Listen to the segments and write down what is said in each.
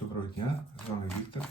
Доброго дня, з вами Віктор.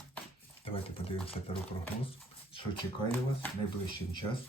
Давайте подивимося прогноз, що чекає вас найближчим час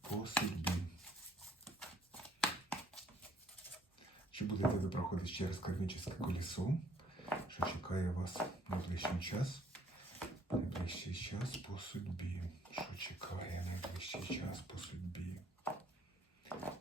по судьбі. Чи будете ви проходити через кармічне колесо? Що чекає вас найближчим час? Найближчий час по судьбі. Що чекає найближчий час по судьбі?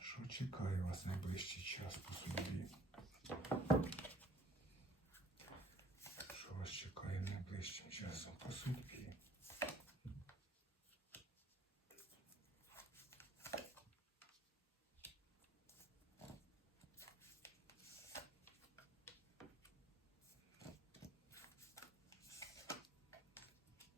Що чекає вас найближчий час по судьбі? Що вас чекає найближчим часом по судьбі?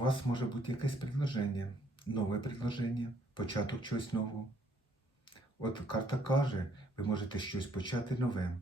У вас може бути якесь предложення, нове предложення, початок чогось нового. От карта каже, ви можете щось почати нове.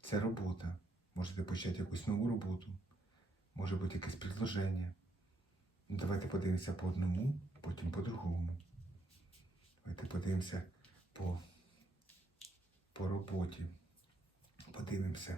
Це робота. Можете почати якусь нову роботу. Може бути якесь предложення. Ну, давайте подивимося по одному, потім по другому. Давайте подивимося по, по роботі. Подивимося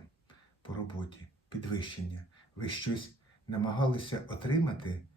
по роботі. Підвищення. Ви щось намагалися отримати,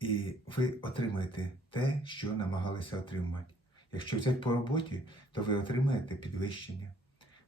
і ви отримаєте те, що намагалися отримати. Якщо взяти по роботі, то ви отримаєте підвищення.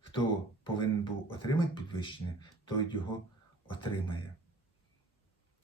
Хто повинен був отримати підвищення, той його отримає.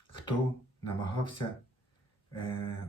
Хто намагався е,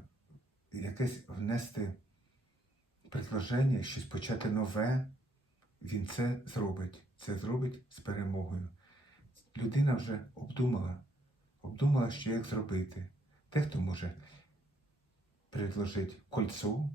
якесь внести предложення, щось почати нове, він це зробить. Це зробить з перемогою. Людина вже обдумала, обдумала, що як зробити. Дехто може предложити кольцо,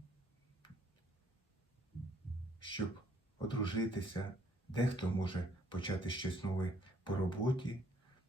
щоб одружитися, дехто може почати щось нове по роботі,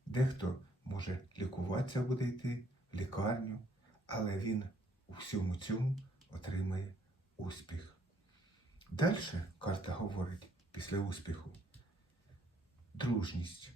дехто може лікуватися буде йти в лікарню, але він у всьому цьому отримає успіх. Далі карта говорить після успіху дружність,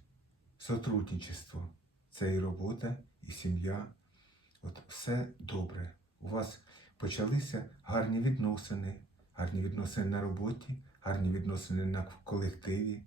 сотрудничество. Це і робота, і сім'я. От все добре. У вас почалися гарні відносини, гарні відносини на роботі, гарні відносини на колективі.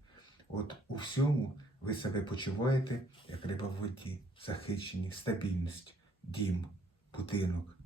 От у всьому ви себе почуваєте, як риба в воді, захищені, стабільність, дім, будинок,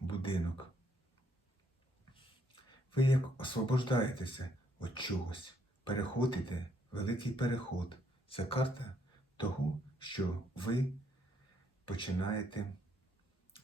будинок. Ви як освобождаєтеся від чогось, переходите, великий переход. Це карта того, що ви починаєте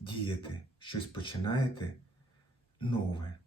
діяти, щось починаєте нове,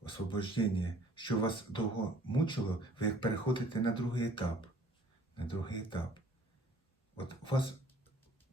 освобождення, що вас довго мучило, ви як переходите на другий етап. На другий етап. От у вас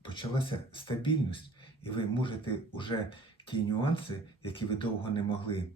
почалася стабільність, і ви можете вже ті нюанси, які ви довго не могли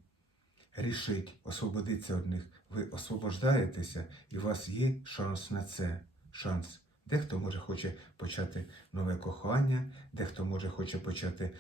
рішити, освободитися від них, ви освобождаєтеся, і у вас є шанс на це. Шанс. Дехто може хоче почати нове кохання, дехто може хоче почати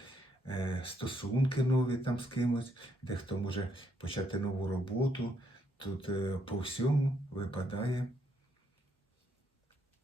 е, стосунки нові там з кимось, дехто може почати нову роботу. Тут е, по всьому випадає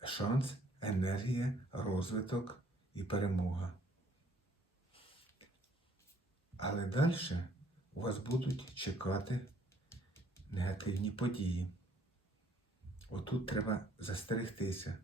шанс, енергія, розвиток і перемога. Але далі у вас будуть чекати негативні події. Отут треба застерегтися.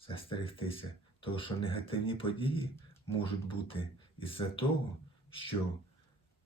Застерегтися. Тому що негативні події можуть бути із-за того, що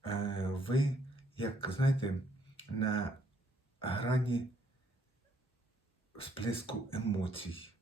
е, ви, як знаєте, на грані сплеску емоцій.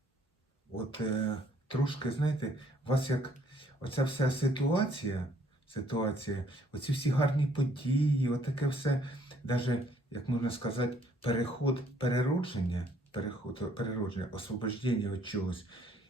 От е, трошки, знаєте, у вас як оця вся ситуація, ситуація, оці всі гарні події, отаке все, навіть, як можна сказати, переход переродження, переродження, освобождення від чогось.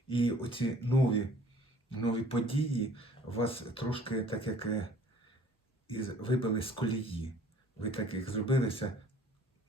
І оці нові, нові події вас трошки так як е, із, вибили з колії. Ви так як зробилися,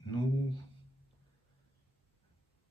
ну,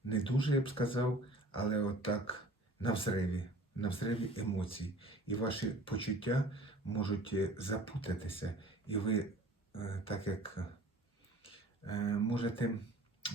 не дуже, я б сказав, але отак на взриві, на взриві емоцій. І ваші почуття можуть е, запутатися, і ви, е, так як можете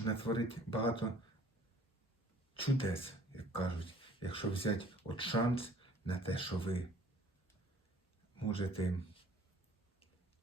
натворити багато чудес, як кажуть, якщо взяти от шанс на те, що ви можете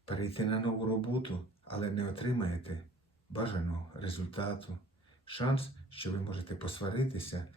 перейти на нову роботу, але не отримаєте бажаного результату. Шанс, що ви можете посваритися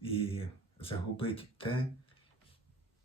і загубити те,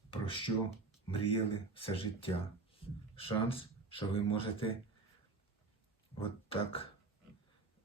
про що мріяли все життя. Шанс, що ви можете от так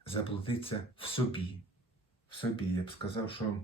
заблудитися в собі. В собі. Я б сказав, що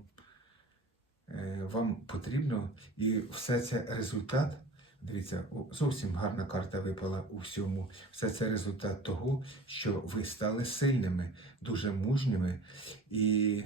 е, вам потрібно, і все це результат. Дивіться, зовсім гарна карта випала у всьому. Все це результат того, що ви стали сильними, дуже мужніми, і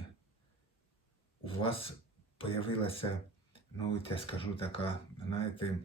у вас появилася, ну, я скажу, така, знаєте,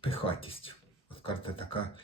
пихатість. От карта така,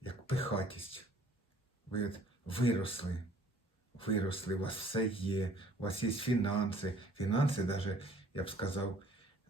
як пихатість. Ви от виросли, виросли, у вас все є, у вас є фінанси. Фінанси, навіть, я б сказав,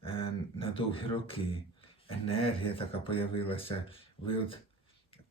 е, на довгі роки. Енергія така появилася. Ви от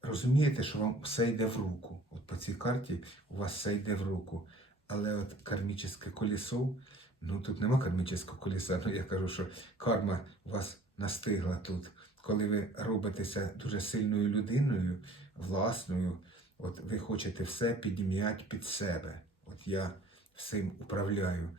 розумієте, що вам все йде в руку. От по цій карті у вас все йде в руку. Але от кармічне колесо, ну тут нема кармічного колеса, ну я кажу, що карма вас настигла тут. Коли ви робитеся дуже сильною людиною, власною, от ви хочете все підм'яти під себе. От я всім управляю.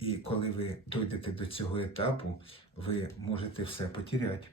І коли ви дойдете до цього етапу, ви можете все потеряти.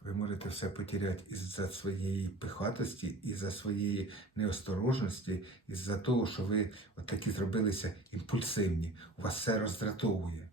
Ви можете все потеряти із-за своєї пихатості, із-за своєї неосторожності, із-за того, що ви от такі зробилися імпульсивні. У вас все роздратовує.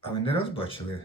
А ви не раз бачили,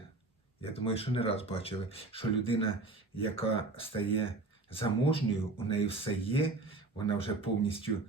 я думаю, що не раз бачили, що людина, яка стає заможньою, у неї все є, вона вже повністю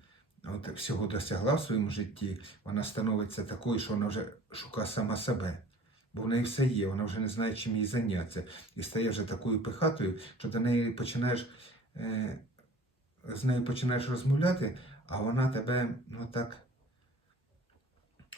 от, всього досягла в своєму житті, вона становиться такою, що вона вже шукає сама себе. Бо в неї все є, вона вже не знає, чим їй зайнятися. І стає вже такою пихатою, що до неї починаєш е, з нею починаєш розмовляти, а вона тебе ну так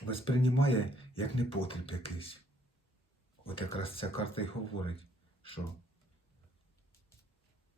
восприймає як непотріб якийсь. От якраз ця карта й говорить, що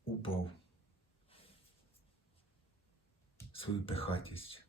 убав свою пихатість,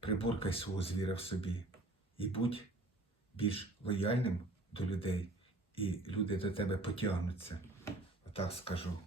приборкай свого звіра в собі і будь більш лояльним до людей, і люди до тебе потягнуться. Отак скажу.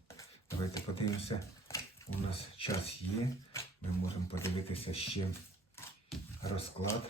Давайте подивимося. У нас час є. Ми можемо подивитися ще розклад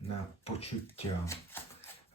на почуття.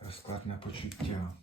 Розклад на почуття.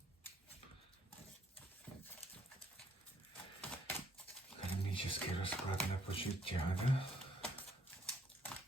Кармічний розклад на почуття, да?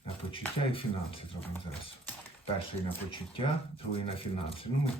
На почуття і фінанси зробимо зараз. Перший на почуття, другий на фінанси. Ну, ми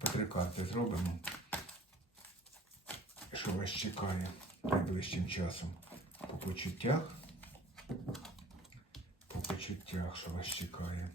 по три карти зробимо. Що вас чекає найближчим часом? По почуттях. По почуттях, що вас чекає.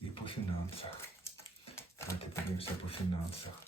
І по фінансах. Давайте подивимося по фінансах.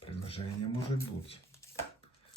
Предложення може бути.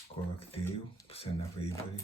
Колектив, все на виборі.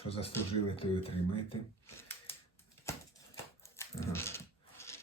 Що заслужили, то й отримаєте.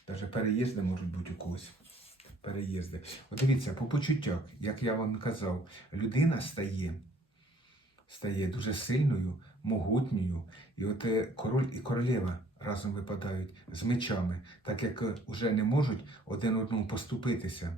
Даже переїзди можуть бути у когось. Переїзди. От дивіться, по почуттях, як я вам казав, людина стає, стає дуже сильною, могутньою. І от е, король і королева разом випадають з мечами, так як вже не можуть один одному поступитися.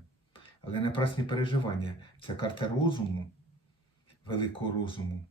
Але напрасні переживання це карта розуму, великого розуму,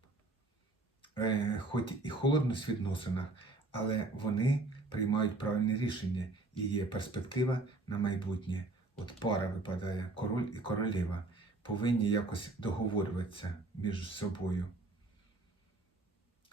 е, хоч і холодність в відносинах, але вони приймають правильне рішення і є перспектива на майбутнє. От пара випадає, король і королева, повинні якось договорюватися між собою.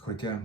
Хоча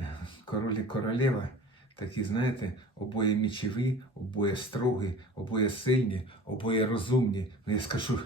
е, король і королева такі, знаєте, обоє мічеві, обоє строгі, обоє сильні, обоє розумні. Ну, я скажу,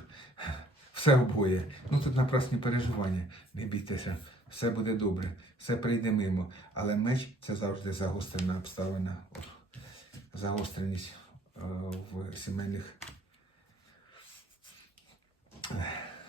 все обоє. Ну тут напрасні переживання. Не бійтеся, все буде добре, все прийде мимо. Але меч це завжди загострена обставина, загостреність е, в сімейних, ех,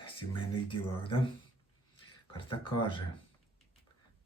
сімейних ділах. Да? Карта каже,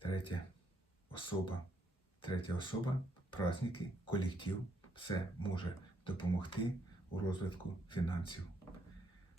третя особа. Третя особа праздники, колектив, все може допомогти у розвитку фінансів.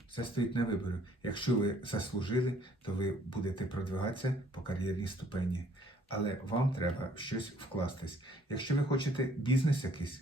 Все стоїть на виборі. Якщо ви заслужили, то ви будете продвигатися по кар'єрній ступені. Але вам треба щось вкластись. Якщо ви хочете бізнес якийсь,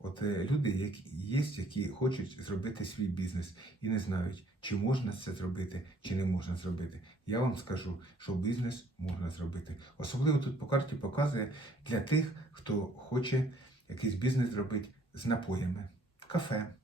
от е, люди які є, які хочуть зробити свій бізнес і не знають, чи можна це зробити, чи не можна зробити. Я вам скажу, що бізнес можна зробити. Особливо тут по карті показує для тих, хто хоче якийсь бізнес зробити з напоями. Кафе,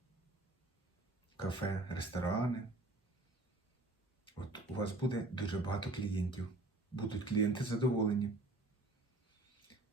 кафе, ресторани. От у вас буде дуже багато клієнтів. Будуть клієнти задоволені.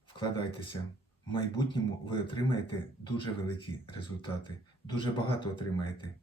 Вкладайтеся. В майбутньому ви отримаєте дуже великі результати, дуже багато отримаєте.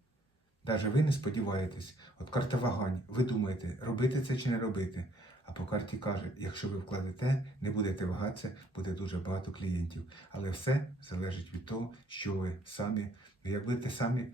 Навіть ви не сподіваєтесь, от карта вагань, ви думаєте, робити це чи не робити. А по карті каже, якщо ви вкладете, не будете вагатися, буде дуже багато клієнтів. Але все залежить від того, що ви самі, ну, як будете самі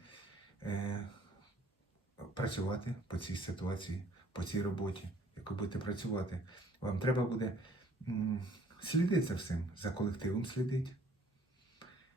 е, працювати по цій ситуації, по цій роботі, як ви будете працювати, вам треба буде м, слідити за всім, за колективом слідити,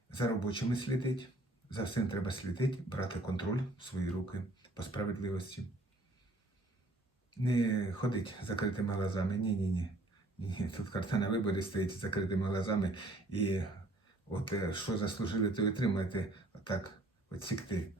за робочими слідити. За всім треба слідити, брати контроль в свої руки по справедливості. Не ходить закритими глазами. Ні, ні, тут карта на виборі стоїть з закритими глазами. І от е, що заслужили, то отримаєте отак от сікти.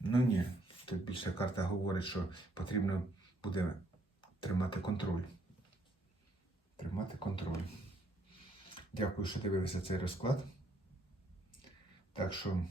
Ну ні, тут більше карта говорить, що потрібно буде тримати контроль. Тримати контроль. Дякую, що дивилися цей розклад. Так що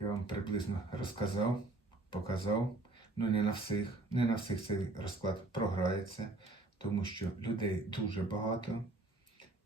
я вам приблизно розказав, показав. Ну, не на всіх, не на всіх цей розклад програється, тому що людей дуже багато.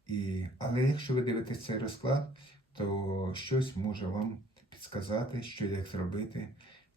І... Але якщо ви дивитесь цей розклад, то щось може вам підсказати, що як зробити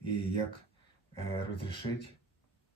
і як е, розрішити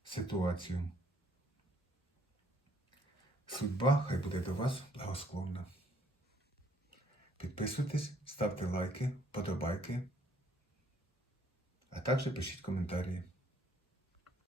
ситуацію. Судьба хай буде до вас благосклонна. Підписуйтесь, ставте лайки, подобайки, а також пишіть коментарі.